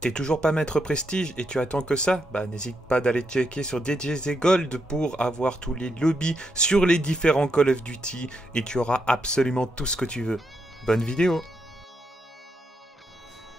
T'es toujours pas maître prestige et tu attends que ça? Bah n'hésite pas d'aller checker sur DJZ Gold pour avoir tous les lobbies sur les différents Call of Duty et tu auras absolument tout ce que tu veux. Bonne vidéo!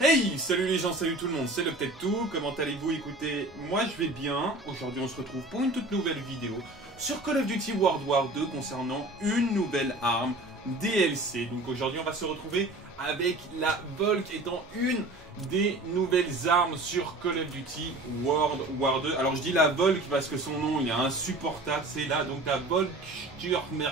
Hey! Salut les gens, salut tout le monde, c'est le peut-être comment allez-vous? Écoutez, moi je vais bien, aujourd'hui on se retrouve pour une toute nouvelle vidéo sur Call of Duty World War 2 concernant une nouvelle arme DLC. Donc aujourd'hui on va se retrouver avec la Volk étant une des nouvelles armes sur Call of Duty World War 2. Alors je dis la Volk parce que son nom il est insupportable, c'est là donc la Volk.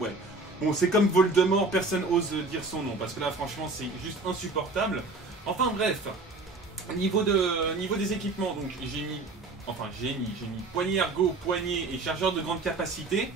Ouais. Bon, c'est comme Voldemort, personne ose dire son nom parce que là franchement c'est juste insupportable. Enfin bref, niveau, de, niveau des équipements, donc j'ai mis, enfin j'ai mis, mis poignée ergo, poignée et chargeur de grande capacité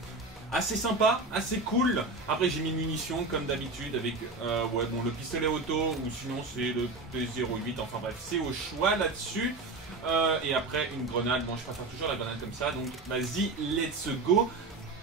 assez sympa, assez cool. Après j'ai mis munitions comme d'habitude avec euh, ouais, bon, le pistolet auto ou sinon c'est le P08, enfin bref, c'est au choix là-dessus. Euh, et après une grenade, bon je préfère toujours la grenade comme ça, donc vas-y, let's go.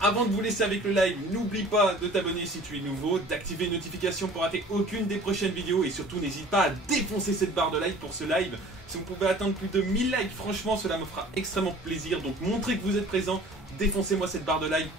Avant de vous laisser avec le live, n'oublie pas de t'abonner si tu es nouveau, d'activer les notifications pour rater aucune des prochaines vidéos et surtout n'hésite pas à défoncer cette barre de like pour ce live. Si vous pouvez atteindre plus de 1000 likes, franchement cela me fera extrêmement plaisir. Donc montrez que vous êtes présent, défoncez-moi cette barre de like,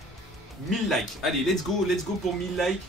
1000 likes. Allez, let's go, let's go pour 1000 likes.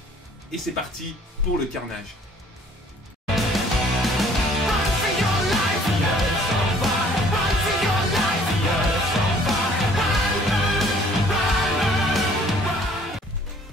Et c'est parti pour le carnage.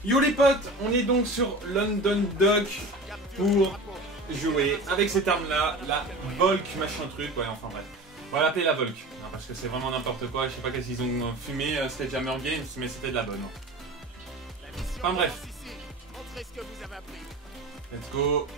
Yo les potes, on est donc sur London Dock pour jouer avec cette arme là, la Volk machin truc, ouais enfin bref. On va l'appeler la Volk, parce que c'est vraiment n'importe quoi, je sais pas qu'est-ce qu'ils ont fumé, euh, c'était Jammer Games, mais c'était de la bonne. Enfin bref. Let's go.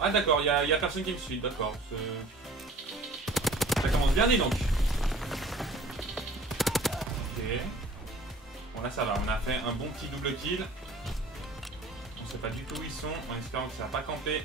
Ah d'accord, il y, a personne qui me suit, d'accord. Ça commence bien dis donc. Ok. Bon là ça va, on a fait un bon petit double kill. On sait pas du tout où ils sont, en espérant que ça va pas camper.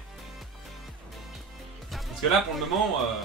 Parce que là pour le moment, euh,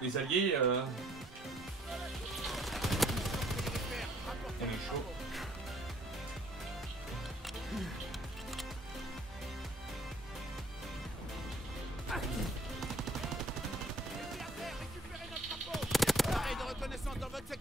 les alliés... Euh, on est chaud.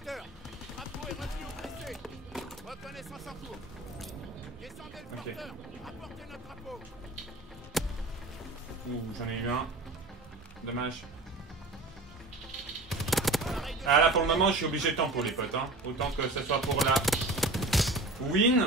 Secteur. Drapeau est revenu ou blessé. Reconnaissance en cours. Descendez le Ok. porteur. Apportez notre drapeau. Ouh, j'en ai eu un. Dommage. Ah là pour le moment je suis obligé de temps pour les potes hein. Autant que ce soit pour la win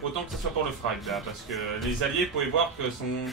Autant que ce soit pour le frag là parce que les alliés vous pouvez voir que sont,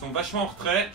sont vachement en retrait.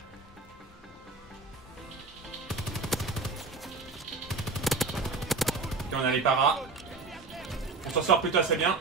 On a les paras. On s'en sort plutôt assez bien.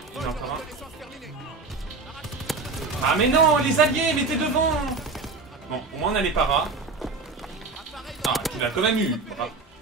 Ah mais non les alliés mettez devant Bon au moins on a les paras. Ah tu l'as quand même eu.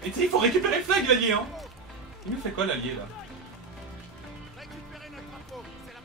Et tu sais il faut récupérer le flag l'allié hein. Il nous fait quoi l'allié là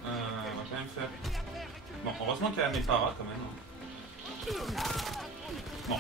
Euh, on va quand même faire. Bon, heureusement qu'il a mes paras quand même. Bon.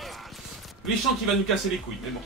Lui, je qu'il va nous casser les couilles, mais bon.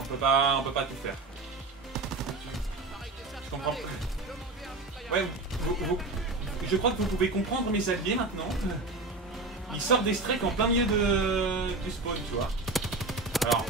On peut pas, on peut pas tout faire. Ouais, vous, vous- je crois que vous pouvez comprendre mes alliés maintenant. Ils sortent des strikes en plein milieu de, du spawn, tu vois. Alors,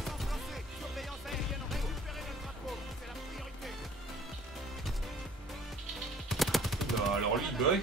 bah, alors lui, il bug.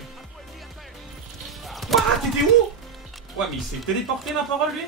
What T'étais où? Ouais, mais il s'est téléporté, ma parole, lui?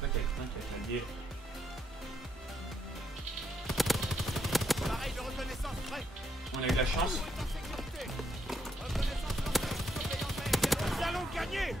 T'inquiète, t'inquiète, allié. On a eu de la chance. Allons gagner.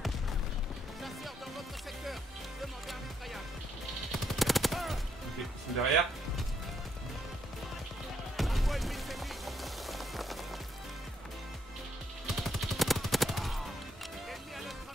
Ok, ils sont derrière.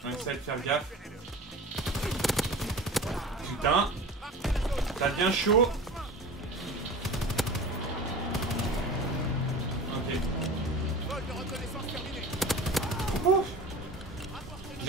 On essaie de faire gaffe. Putain, ça devient chaud.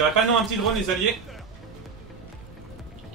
J'aurais pas non un petit drone, les alliés.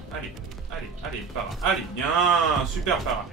Allez, allez, allez, para. Allez, bien, super para.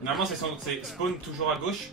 Normalement, c'est spawn toujours à gauche.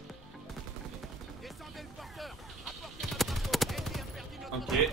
Ok.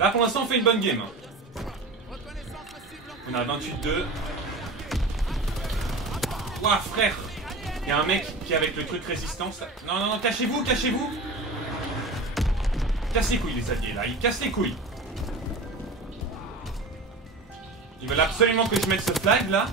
Là, pour l'instant, on fait une bonne game. Hein. On a 28-2. Ouah, frère il y a un mec qui est avec le truc résistance. là. Non, non, non, cachez-vous, cachez-vous Casse les couilles, les alliés, là. Ils cassent les couilles. Ils veulent absolument que je mette ce flag, là.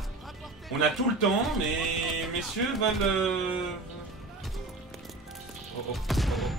On a tout le temps, mais messieurs veulent... euh, Oh, oh, oh, oh.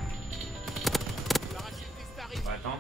Bah, attends.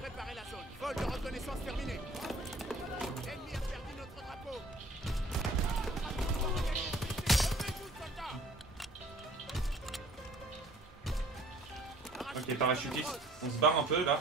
Ok, parachutiste. On se barre un peu, là.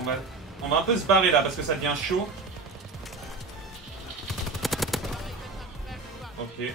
On va, on va un peu se barrer, là, parce que ça devient chaud. Ok.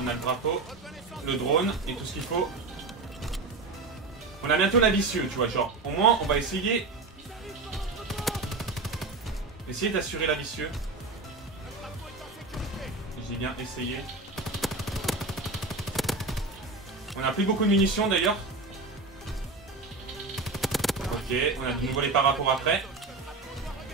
On a le drapeau. Le drone et tout ce qu'il faut. On a bientôt la vicieux, tu vois, genre, au moins on va essayer essayer d'assurer la vicieux. J'ai bien essayé. On a plus beaucoup de munitions d'ailleurs. Ok, on a de nouveau les paras pour après.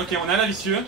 Ok, on a la vicieux.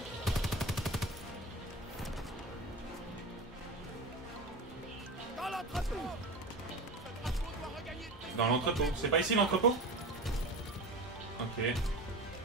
Dans l'entrepôt. C'est pas ici l'entrepôt? Ok.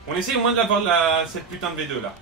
On essaye au moins de l'avoir la... cette putain de V2 là.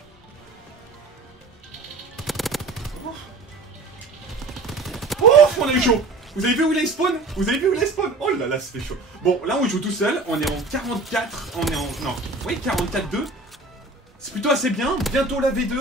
A Vous avez vu où il est spawn? Vous avez vu où il est spawn? Oh là là, c'était chaud. Bon, là on joue tout seul, on est en 44, on est en... Non, oui, 44-2. C'est plutôt assez bien, bientôt la V2.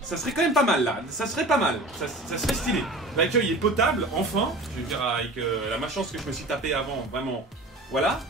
Ça serait quand même pas mal là, ça serait pas mal, ça, ça serait stylé. L'accueil est potable, enfin. Je veux dire, avec euh, la malchance que je me suis tapé avant, vraiment. Voilà.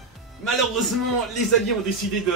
Malheureusement, les alliés ont décidé de,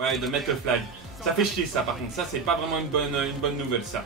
ouais, de mettre le flag. Ça fait chier ça par contre, ça c'est pas vraiment une bonne, une bonne nouvelle ça.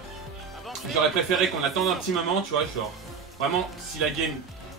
J'aurais préféré qu'on attende un petit moment, tu vois, genre. Vraiment, si la game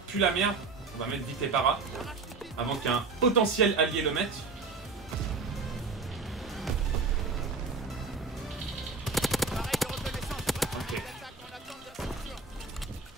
pue la merde, on va mettre vite les paras. Avant qu'un potentiel allié le mette.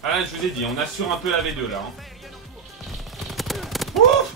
Ah là, je vous ai dit, on assure un peu la V2 là. hein. Ouf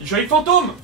Il joue fantôme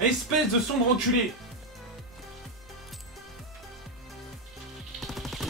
Espèce de sombre enculé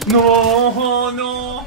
Non non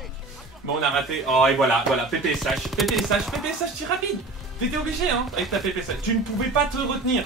Bon, on a raté. Oh, et voilà, voilà, PPSH. PPSH, PPSH, tir rapide T'étais obligé, hein, avec ta PPSH. Tu ne pouvais pas te retenir.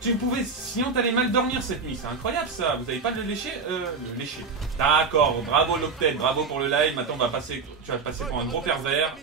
Tu ne pouvais... Sinon, t'allais mal dormir cette nuit. C'est incroyable, ça. Vous avez pas de le lécher Euh, le lécher. D'accord, bravo l'octet, bravo pour le live. Maintenant, on va passer... Tu vas passer pour un gros pervers.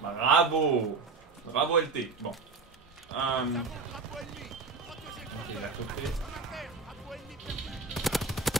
Bravo Bravo LT. Bon. Le ok.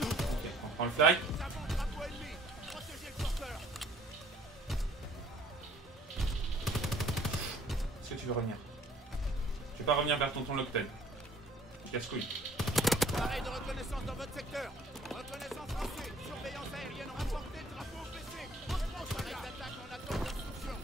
Ok, on prend le flag. Veux revenir Tu veux pas revenir vers tonton Loctet Casse-couille. Pareil de reconnaissance dans votre secteur. Reconnaissance lancée. Surveillance aérienne. Rapportez le drapeau au PC. Appareil d'attaque en attente d'instruction.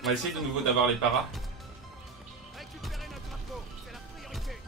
On va essayer de nouveau d'avoir les paras. Récupérez notre drapeau. C'est la priorité.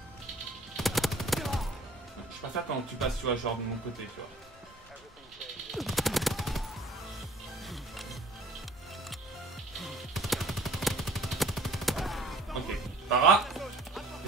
Je préfère quand tu passes, tu vois, genre de mon côté, tu vois.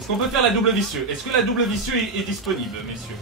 Qu'on peut faire la double vicieux Est-ce que la double vicieux est, est disponible, messieurs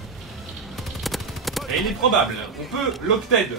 Et il est probable. On peut, l'Octed.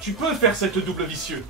Tu peux faire cette double vicieux.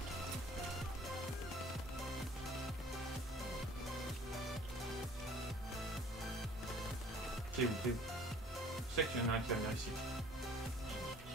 Je sais qu'il y en a un qui va venir ici.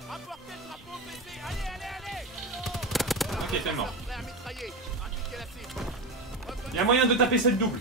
Rapportez le drapeau au PC. Allez, allez, allez. Ok, t'es mort. Il y a moyen de taper cette double.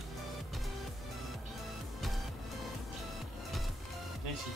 Viens ici.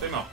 T'es mort.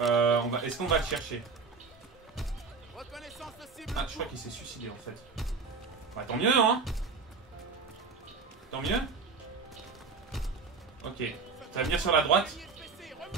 Euh, va... Est-ce qu'on va le chercher? Ah, je crois qu'il s'est suicidé en fait. Bah tant mieux, hein Tant mieux Ok. Ça va venir sur la droite.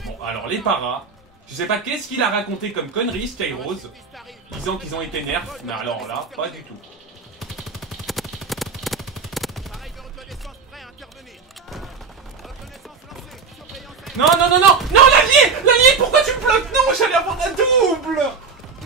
Bon, alors les paras. Je sais pas qu'est-ce qu'il a raconté comme connerie, Skyrose, disant qu'ils ont été nerfs, mais alors là, pas du tout. Pareil de reconnaissance prêt à intervenir. Reconnaissance Non, non, non, non Non, l'allié L'allié, pourquoi tu me bloques? Non, j'allais avoir la double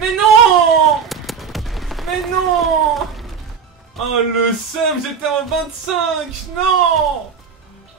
Mais non Mais non Oh, le seum, j'étais en 25 Non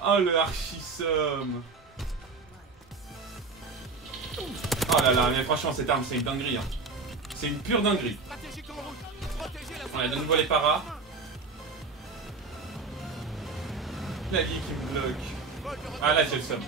Oh, le archi-seum Oh là là, mais franchement, cette arme, c'est une dinguerie. Hein. C'est une pure dinguerie. La Voilà, de nouveau les paras. L'allié qui me bloque. Ah, là, j'ai le seum.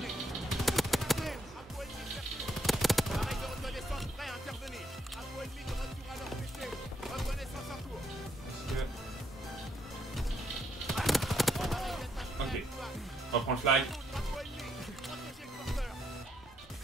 On reprend le flag.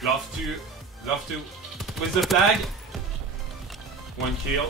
Love to. Love to. With the flag. One kill.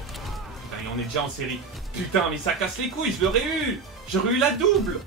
Putain, et on est déjà en série. Putain, mais ça casse les couilles, je l'aurais eu. J'aurais eu la double.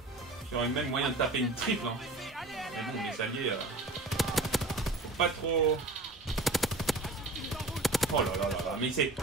J'aurais même moyen de taper une triple. Hein. Mais bon, les alliés. euh, pas trop. Oh là là là là, mais C'est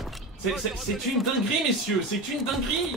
c'est une dinguerie, messieurs, c'est une dinguerie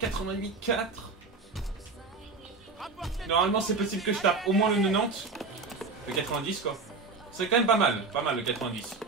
88-4. Normalement, c'est possible que je tape au moins le 90. Le 90, quoi. C'est quand même pas mal, pas mal le 90.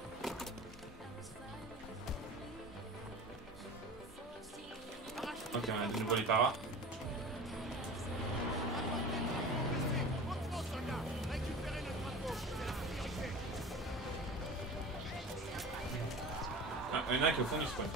Ok, on a de nouveau les paras. Ah, il y en a qui est au fond du spawn.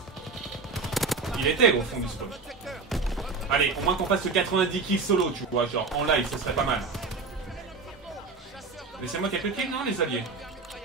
Il était au fond du spawn. Allez, au moins qu'on fasse le 90 kills solo, tu vois, genre en live, ce serait pas mal. Laissez-moi quelques kills, non, les alliés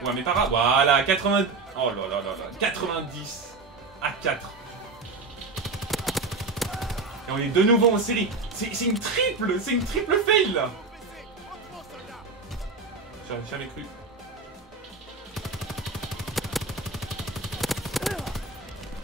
Ouais, mais para. Voilà, 80. Oh là là là là. 90 à 4. Et on est de nouveau en série. C'est une triple, c'est une triple fail là. J'aurais jamais cru.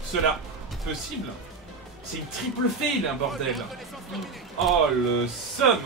Cela, possible C'est une triple fail, un bordel. Oh le somme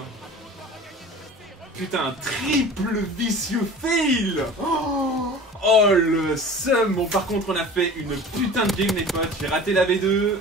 Putain, triple vicieux fail oh, le seum Bon par contre on a fait une putain de game les potes, j'ai raté la V2.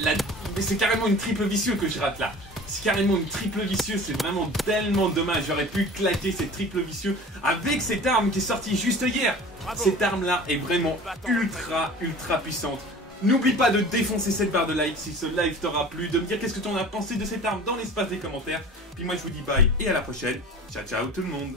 La... Mais c'est carrément une triple vicieux que je rate là. C'est carrément une triple vicieux, c'est vraiment tellement dommage. J'aurais pu claquer cette triple vicieux avec cette arme qui est sortie juste hier. Cette arme là est vraiment ultra ultra puissante. N'oublie pas de défoncer cette barre de like si ce live t'aura plu, de me dire qu'est-ce que tu en as pensé de cette arme dans l'espace des commentaires. Puis moi je vous dis bye et à la prochaine. Ciao ciao tout le monde.